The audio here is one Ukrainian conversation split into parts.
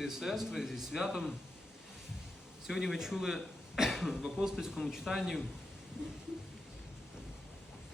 і сестри зі святом. Сьогодні ви чули в апостольському читанні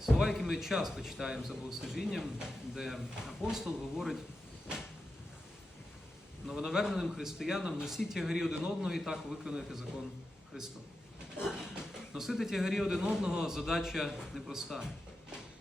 слова, які ми часто читаємо за богослужінням, де апостол говорить новонаверненим християнам носіть тягарі один одного і так виконуєте закон Христов. Носити тягарі один одного задача непроста.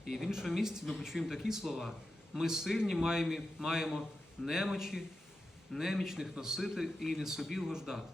І в іншому місці ми почуємо такі слова: ми сильні маємо, немочі, немічних носити і не собі угождати.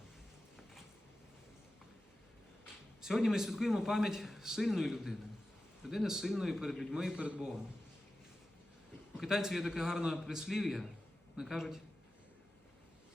Сьогодні ми святкуємо пам'ять сильної людини, людини сильної перед людьми і перед Богом. У китайців є таке гарне прислів'я. Вони кажуть,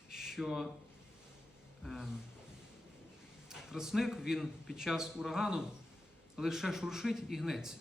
що е, тросник він під час урагану лише шуршить і гнеться,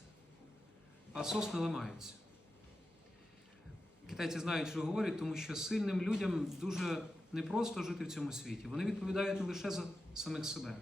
а сосни ламаються. Китайці знають, що говорять, тому що сильним людям дуже непросто жити в цьому світі. Вони відповідають не лише за самих себе.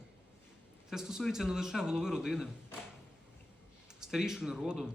Це стосується не лише голови родини, старішини роду,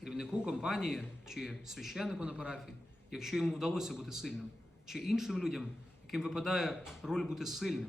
керівнику компанії чи священнику на парафії, якщо йому вдалося бути сильним, чи іншим людям, яким випадає роль бути сильним.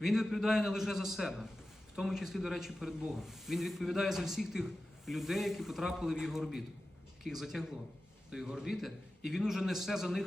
Він відповідає не лише за себе, в тому числі, до речі, перед Богом. Він відповідає за всіх тих людей, які потрапили в його орбіту, яких затягло до його орбіти, і він уже несе за них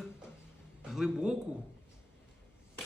глибоку,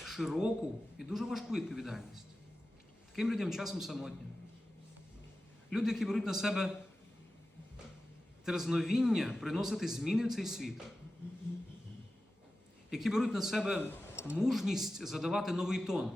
широку і дуже важку відповідальність. Таким людям часом самотньо. Люди, які беруть на себе терзновіння приносити зміни в цей світ, які беруть на себе мужність задавати новий тон,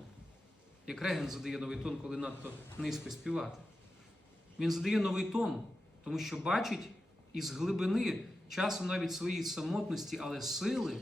як Реген задає новий тон, коли надто низько співати. Він задає новий тон, тому що бачить із глибини, часом навіть своєї самотності, але сили,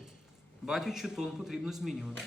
що тон потрібно змінювати.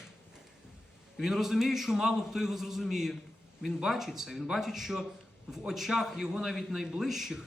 Він розуміє, що мало хто його зрозуміє. Він бачить це, він бачить, що в очах його навіть найближчих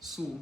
сум,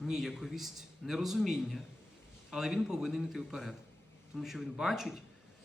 ніяковість, нерозуміння, але він повинен йти вперед. Тому що він бачить,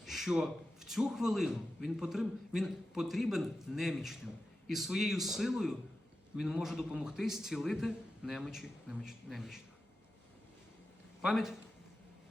що в цю хвилину він потрібен, він потрібен немічним. І своєю силою він може допомогти зцілити немочі неміч- немічних. Пам'ять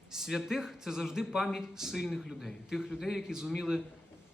святих це завжди пам'ять сильних людей, тих людей, які зуміли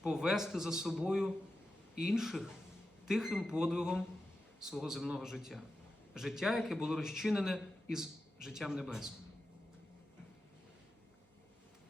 повести за собою інших тихим подвигом свого земного життя. Життя, яке було розчинене із життям небесним.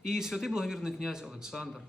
І святий благовірний князь Олександр,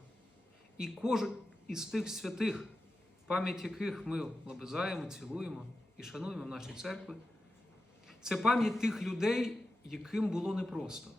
і кожен із тих святих, пам'ять яких ми лобизаємо, цілуємо і шануємо в нашій церкві, це пам'ять тих людей, яким було непросто.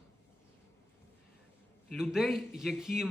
Людей, які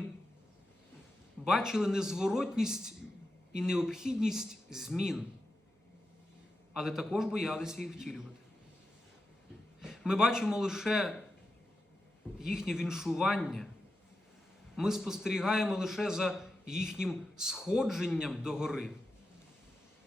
бачили незворотність і необхідність змін, але також боялися їх втілювати. Ми бачимо лише їхнє віншування. Ми спостерігаємо лише за їхнім сходженням до гори.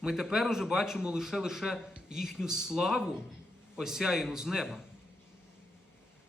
Ми тепер уже бачимо лише лише їхню славу, осяяну з неба.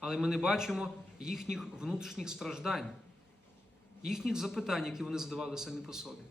Але ми не бачимо їхніх внутрішніх страждань, їхніх запитань, які вони задавали самі по собі.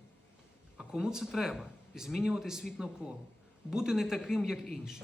А кому це треба? Змінювати світ навколо, бути не таким, як інші.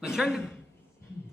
Начальник,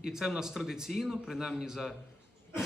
і це в нас традиційно, принаймні за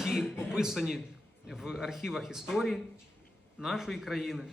ті описані в архівах історії нашої країни.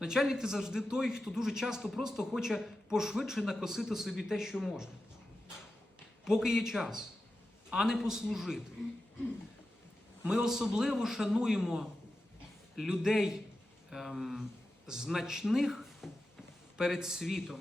Начальник це завжди той, хто дуже часто просто хоче пошвидше накосити собі те, що можна. Поки є час, а не послужити. Ми особливо шануємо людей ем, значних перед світом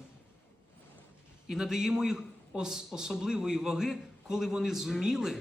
і надаємо їх ос- особливої ваги, коли вони зуміли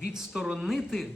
відсторонити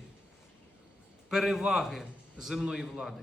переваги земної влади,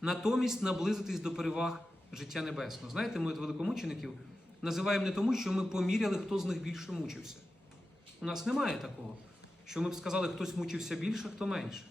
натомість наблизитись до переваг життя небесного. Знаєте, ми от великомучеників називаємо не тому, що ми поміряли, хто з них більше мучився. У нас немає такого, що ми б сказали, хтось мучився більше, хто менше.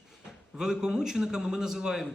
Великомучениками ми називаємо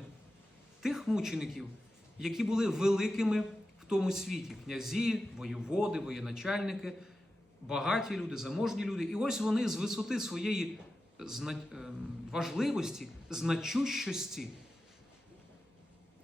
тих мучеників, які були великими в тому світі: князі, воєводи, воєначальники, багаті люди, заможні люди. І ось вони з висоти своєї ем, важливості, значущості,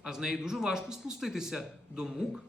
а з неї дуже важко спуститися до мук,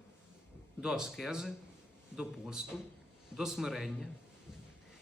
до аскези, до посту, до смирення.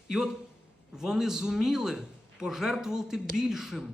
І от вони зуміли пожертвувати більшим.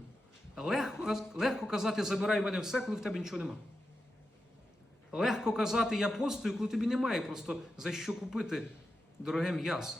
Легко, легко казати, забирай в мене все, коли в тебе нічого нема. Легко казати, я постою, коли тобі немає просто за що купити дороге м'ясо.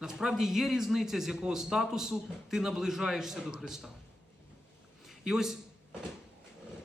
Насправді є різниця, з якого статусу ти наближаєшся до Христа. І ось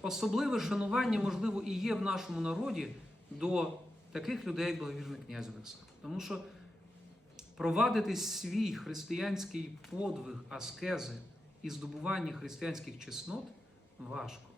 особливе шанування, можливо, і є в нашому народі до таких людей, благовірний князь Олександр. Тому що провадити свій християнський подвиг, аскези і здобування християнських чеснот важко.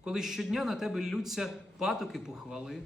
Коли щодня на тебе ллються патоки похвали,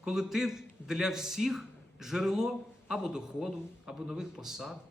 коли ти для всіх джерело або доходу, або нових посад.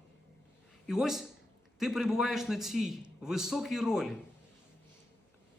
І ось ти перебуваєш на цій високій ролі,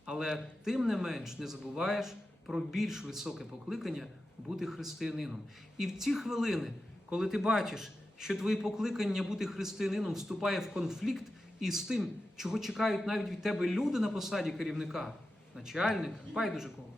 але тим не менш не забуваєш про більш високе покликання бути християнином. І в ці хвилини, коли ти бачиш, що твоє покликання бути християнином вступає в конфлікт із тим, чого чекають навіть від тебе люди на посаді керівника, начальника, байдуже кого.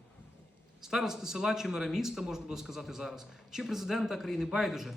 Старости села чи мера міста, можна було сказати зараз, чи президента країни, байдуже.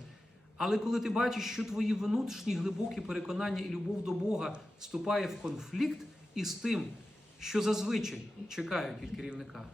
Але коли ти бачиш, що твої внутрішні глибокі переконання і любов до Бога вступає в конфлікт із тим, що зазвичай чекають від керівника,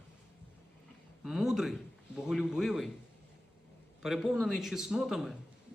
мудрий, боголюбивий, переповнений чеснотами,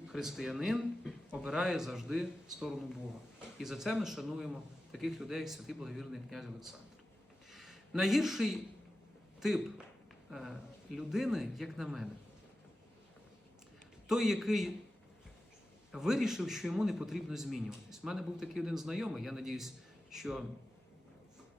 християнин обирає завжди сторону Бога. І за це ми шануємо таких людей, як святий благовірний князь Олександр. Найгірший тип е, людини, як на мене, той, який вирішив, що йому не потрібно змінюватись. У мене був такий один знайомий, я надіюсь, що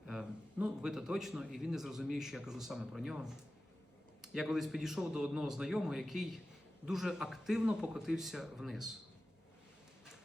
е, ну, ви то точно, і він не зрозуміє, що я кажу саме про нього. Я колись підійшов до одного знайомого, який дуже активно покотився вниз.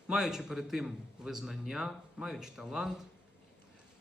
Маючи перед тим визнання, маючи талант,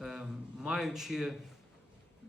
е, маючи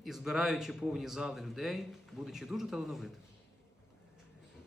і збираючи повні зали людей, будучи дуже талановитим.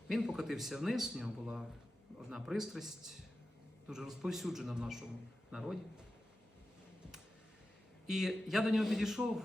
Він покотився вниз, в нього була одна пристрасть, дуже розповсюджена в нашому народі. І я до нього підійшов,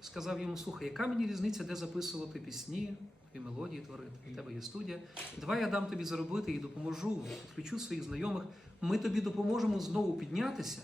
сказав йому: слухай, яка мені різниця, де записувати пісні і мелодії творити? У тебе є студія. Давай я дам тобі заробити і допоможу, підключу своїх знайомих. Ми тобі допоможемо знову піднятися.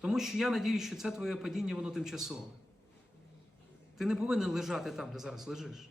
Тому що я надіюсь, що це твоє падіння, воно тимчасове. Ти не повинен лежати там, де зараз лежиш.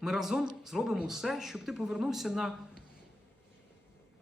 Ми разом зробимо все, щоб ти повернувся на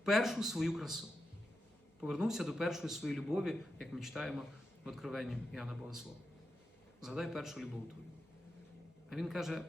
першу свою красу. Повернувся до першої своєї любові, як ми читаємо в Откровенні Іоанна Богослова. Згадай першу любов твою. А він каже: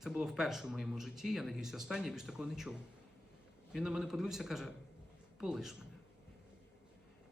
це було вперше в моєму житті, я надіюся, останнє, я більш такого не чув. Він на мене подивився і каже: полиш мене.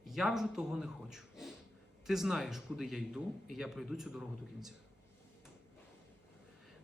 Я вже того не хочу. Ти знаєш, куди я йду, і я пройду цю дорогу до кінця.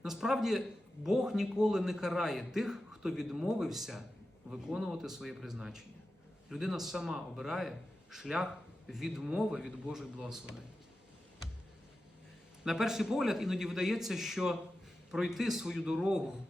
Насправді, Бог ніколи не карає тих, хто відмовився виконувати своє призначення. Людина сама обирає шлях відмови від Божих благословень. На перший погляд, іноді видається, що пройти свою дорогу,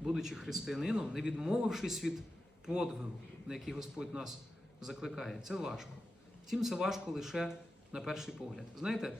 будучи християнином, не відмовившись від подвигу, на який Господь нас закликає, це важко. Втім, це важко лише на перший погляд. Знаєте,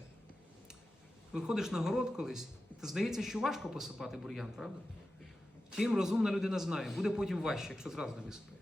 виходиш на город колись, і здається, що важко посипати бур'ян, правда? Втім, розумна людина знає, буде потім важче, якщо зразу не висипаєш.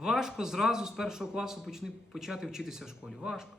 Важко зразу з першого класу почни, почати вчитися в школі. Важко.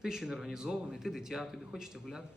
Ти ще не організований, ти дитя, тобі хочеться гуляти.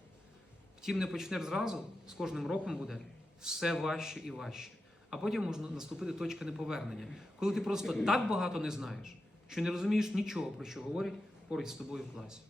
Втім, не почнеш зразу, з кожним роком буде все важче і важче. А потім можна наступити точка неповернення, коли ти просто так багато не знаєш, що не розумієш нічого, про що говорять поруч з тобою в класі.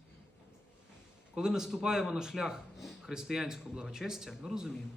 Коли ми ступаємо на шлях християнського благочестя, ми розуміємо,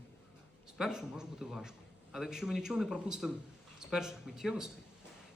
спершу може бути важко. Але якщо ми нічого не пропустимо з перших миттєвостей,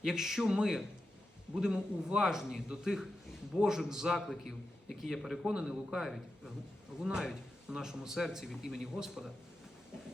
якщо ми будемо уважні до тих Божих закликів, які я переконаний, лукають, лунають у нашому серці від імені Господа,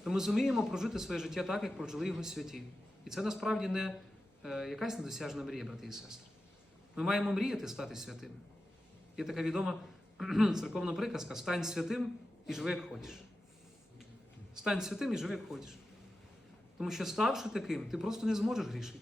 то ми зуміємо прожити своє життя так, як прожили його святі. І це насправді не е, якась недосяжна мрія, брати і сестри. Ми маємо мріяти стати святими. Є така відома церковна приказка: стань святим і живи, як хочеш. Стань святим і живи, як хочеш. Тому що, ставши таким, ти просто не зможеш грішити.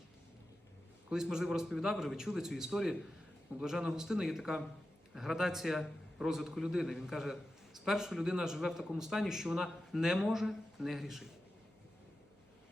Колись, можливо, розповідав, вже ви чули цю історію. У Блажена Густина є така градація розвитку людини. Він каже, спершу людина живе в такому стані, що вона не може не грішити.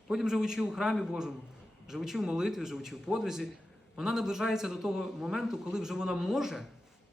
Потім, живучи у храмі Божому, живучи в молитві, живучи в подвизі, вона наближається до того моменту, коли вже вона може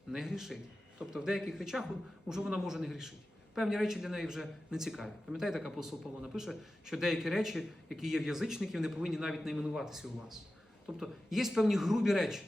не грішити. Тобто в деяких речах вже вона може не грішити. Певні речі для неї вже не цікаві. Пам'ятаєте, як апостол Павло напише, що деякі речі, які є в язичників, не повинні навіть найменуватися у вас. Тобто є певні грубі речі.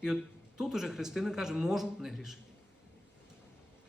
І от тут уже христина каже, можу не грішити.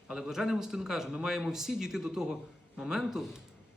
Але блаженний Устин каже, ми маємо всі дійти до того моменту,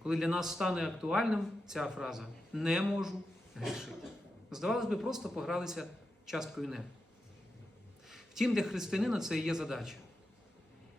коли для нас стане актуальним ця фраза не можу грішити. Здавалось би, просто погралися часткою не. Втім, для християнина це і є задача.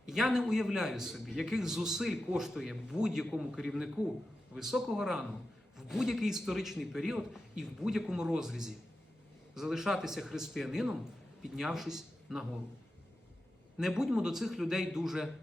Я не уявляю собі, яких зусиль коштує будь-якому керівнику високого рангу в будь-який історичний період і в будь-якому розрізі залишатися християнином, піднявшись нагору. Не будьмо до цих людей дуже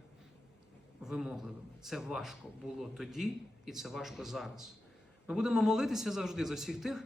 вимогливими. Це важко було тоді і це важко зараз. Ми будемо молитися завжди за всіх тих,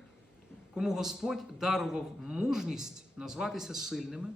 кому Господь дарував мужність назватися сильними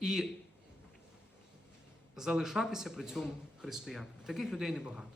і залишатися при цьому християнами. Таких людей небагато.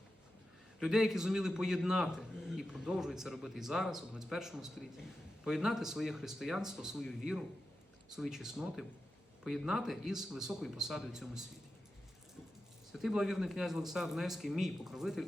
Людей, які зуміли поєднати і продовжують це робити і зараз, у 21 столітті, поєднати своє християнство, свою віру, свої чесноти, поєднати із високою посадою в цьому світі. Святий благовірний князь Олександр Невський, мій покровитель.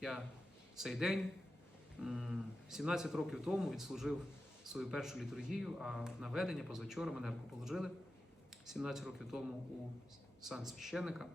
Я цей день, 17 років тому, відслужив свою першу літургію, а наведення позавчора мене положили 17 років тому у сан священника.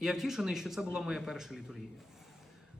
І я втішений, що це була моя перша літургія.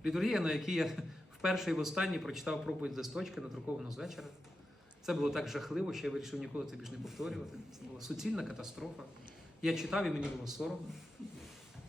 Літургія, на якій я вперше і востаннє прочитав проповідь з листочка, надруковану з вечора. Це було так жахливо, що я вирішив ніколи це більш не повторювати. Це була суцільна катастрофа. Я читав і мені було соромно.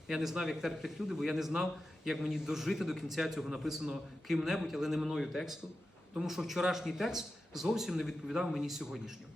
Я не знав, як терплять люди, бо я не знав, як мені дожити до кінця цього написаного ким-небудь, але не мною тексту. Тому що вчорашній текст зовсім не відповідав мені сьогоднішньому.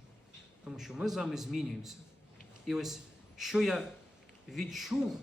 Тому що ми з вами змінюємося. І ось що я відчув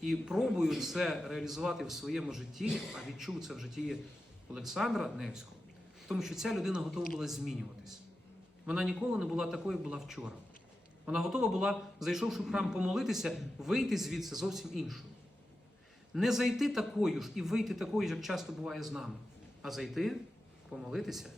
і пробую це реалізувати в своєму житті, а відчув це в житті Олександра Невського, тому що ця людина готова була змінюватись. Вона ніколи не була такою, була вчора. Вона готова була, зайшовши в храм помолитися, вийти звідси зовсім іншою. Не зайти такою ж і вийти такою як часто буває з нами, а зайти, помолитися,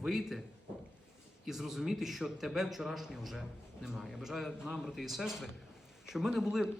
вийти і зрозуміти, що тебе вчорашнього вже немає. Я бажаю нам, брати і сестри, щоб ми не були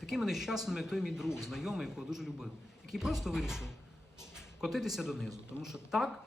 такими нещасними, той мій друг, знайомий, якого дуже любив, який просто вирішив котитися донизу, тому що так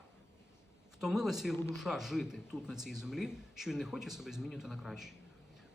втомилася його душа жити тут, на цій землі, що він не хоче себе змінювати на краще.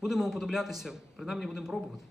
Будемо уподоблятися, принаймні будемо пробувати.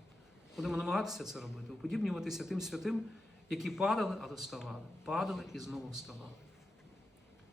Будемо намагатися це робити, уподібнюватися тим святим, які падали, але вставали, падали і знову вставали.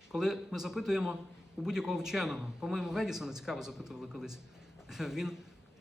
Коли ми запитуємо у будь-якого вченого, по-моєму, Ведісона цікаво запитували колись, він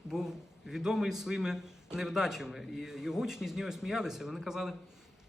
був відомий своїми невдачами, і його учні з нього сміялися. Вони казали,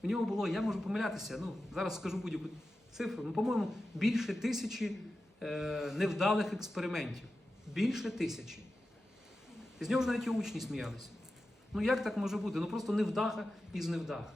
у нього було, я можу помилятися, ну, зараз скажу будь-яку цифру, ну, по-моєму, більше тисячі е, невдалих експериментів. Більше тисячі. І з нього ж навіть його учні сміялися. Ну як так може бути? Ну просто невдаха із невдаха.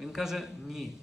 Він каже: ні.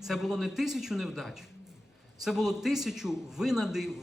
Це було не тисячу невдач, це було тисячу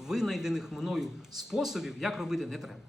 винайдених мною способів, як робити не треба.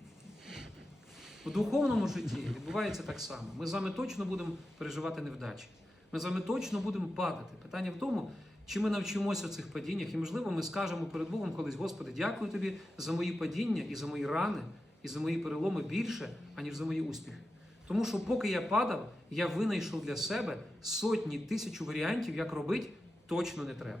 У духовному житті відбувається так само. Ми з вами точно будемо переживати невдачі. Ми з вами точно будемо падати. Питання в тому, чи ми навчимося в цих падіннях, і, можливо, ми скажемо перед Богом колись, Господи, дякую тобі за мої падіння і за мої рани, і за мої переломи більше, аніж за мої успіхи. Тому що, поки я падав, я винайшов для себе сотні тисячу варіантів, як робити, точно не треба.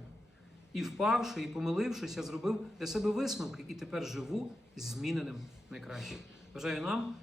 І впавши, і помилившись, я зробив для себе висновки і тепер живу зміненим найкраще. Бажаю нам,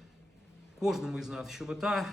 кожному із нас, щоб та е,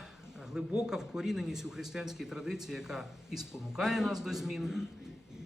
глибока вкоріненість у християнській традиції, яка і спонукає нас до змін,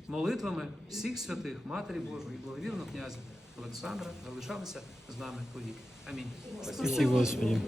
молитвами всіх святих, Матері Божої, і благовірного князя Олександра, залишалися з нами повіки. Амінь. Спасибо, Господи.